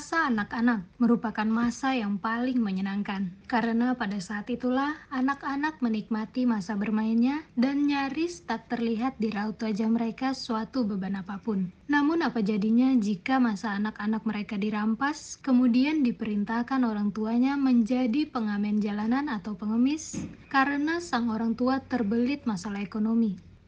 Masa anak-anak merupakan masa yang paling menyenangkan, karena pada saat itulah anak-anak menikmati masa bermainnya dan nyaris tak terlihat di raut wajah mereka suatu beban apa pun. Namun apa jadinya jika masa anak-anak mereka dirampas, kemudian diperintahkan orang tuanya menjadi pengamen jalanan atau pengemis, karena sang orang tua terbelit masalah ekonomi.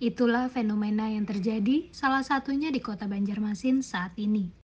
Itulah fenomena yang terjadi, salah satunya di kota Banjarmasin saat ini.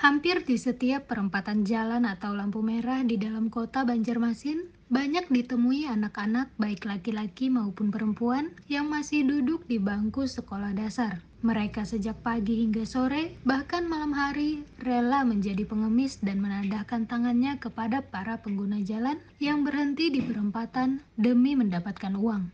Hampir di setiap perempatan jalan atau lampu merah di dalam kota Banjarmasin, banyak ditemui anak-anak baik laki-laki maupun perempuan yang masih duduk di bangku sekolah dasar. Mereka sejak pagi hingga sore, bahkan malam hari, rela menjadi pengemis dan menadahkan tangannya kepada para pengguna jalan yang berhenti di perempatan demi mendapatkan uang.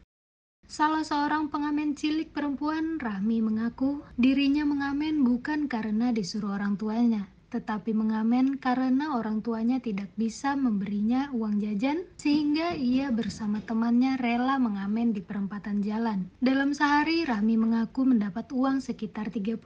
Salah seorang pengamen cilik perempuan, Rahmi, mengaku dirinya mengamen bukan karena disuruh orang tuanya, tetapi mengamen karena orang tuanya tidak bisa memberinya uang jajan sehingga ia bersama temannya rela mengamen di perempatan jalan. Dalam sehari Rahmi mengaku mendapat uang sekitar 35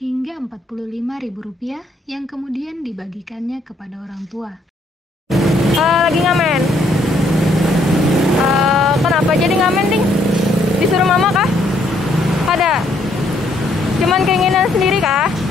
hingga 45 ribu rupiah yang kemudian dibagikannya kepada orang tua. Uh, lagi ngamen. Uh, kenapa jadi ngamen, Ding? Disuruh mama kah? Ada. Cuman keinginan sendiri kah?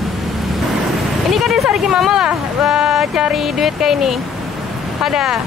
Ini kan di mama lah uh, cari duit kayak ini. Ada.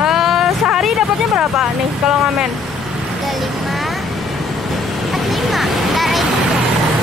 Uh, sehari dapatnya berapa nih kalau ngamen? Ada lima. Empat lima. Dari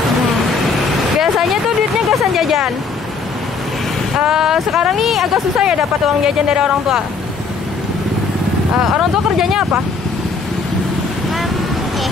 hmm. biasanya tuh duitnya gasan jajan. Uh, sekarang nih agak susah ya dapat uang jajan dari orang tua. Uh, orang tua kerjanya apa? Um, eh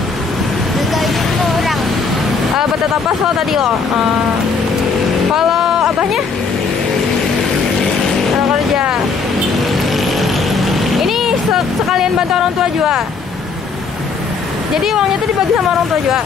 orang. Uh, betul apa soal tadi lo? Uh, abahnya? Kalau kerja. Ini sekalian bantu orang tua juga. Jadi uangnya itu dibagi sama orang tua juga.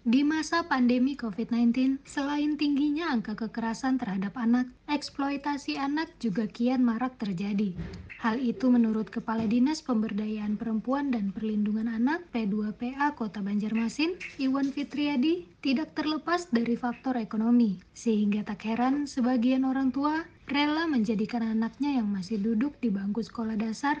Di masa pandemi COVID-19, selain tingginya angka kekerasan terhadap anak, eksploitasi anak juga kian marak terjadi. Hal itu menurut Kepala Dinas Pemberdayaan Perempuan dan Perlindungan Anak P2PA Kota Banjarmasin, Iwan Fitriadi, tidak terlepas dari faktor ekonomi, sehingga tak heran sebagian orang tua rela menjadikan anaknya yang masih duduk di bangku sekolah dasar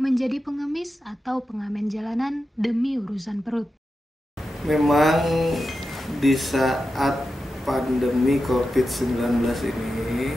menjadi pengemis atau pengamen jalanan demi urusan perut memang di saat pandemi COVID-19 ini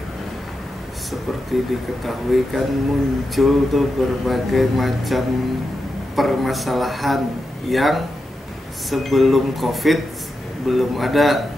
seperti diketahui kan muncul tuh berbagai macam permasalahan yang sebelum COVID belum ada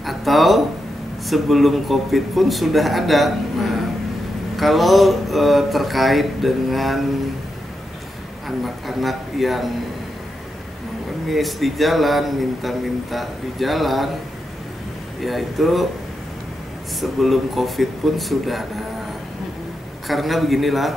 atau sebelum COVID pun sudah ada. Nah, kalau e, terkait dengan anak-anak yang ngemis di jalan minta-minta di jalan. Ya itu sebelum covid pun sudah ada. Karena beginilah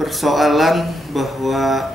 persoalan bahwa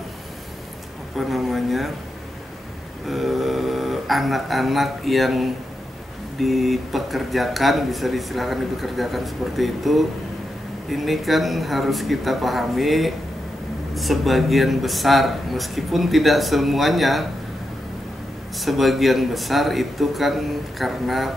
apa namanya eh, anak-anak eh, yang dipekerjakan bisa disilahkan dipekerjakan seperti itu ini kan harus kita pahami sebagian besar meskipun tidak semuanya sebagian besar itu kan karena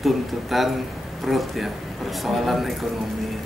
tuntutan perut ya persoalan ekonomi.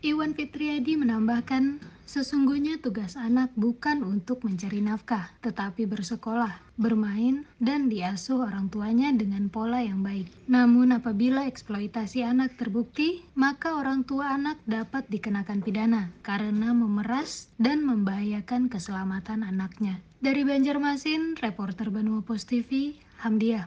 Iwan Fitriadi menambahkan Sesungguhnya tugas anak bukan untuk mencari nafkah, tetapi bersekolah, bermain, dan diasuh orang tuanya dengan pola yang baik. Namun apabila eksploitasi anak terbukti, maka orang tua anak dapat dikenakan pidana karena memeras dan membahayakan keselamatan anaknya. Dari Banjarmasin, reporter Benua Pos TV, Hamdiah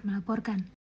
melaporkan.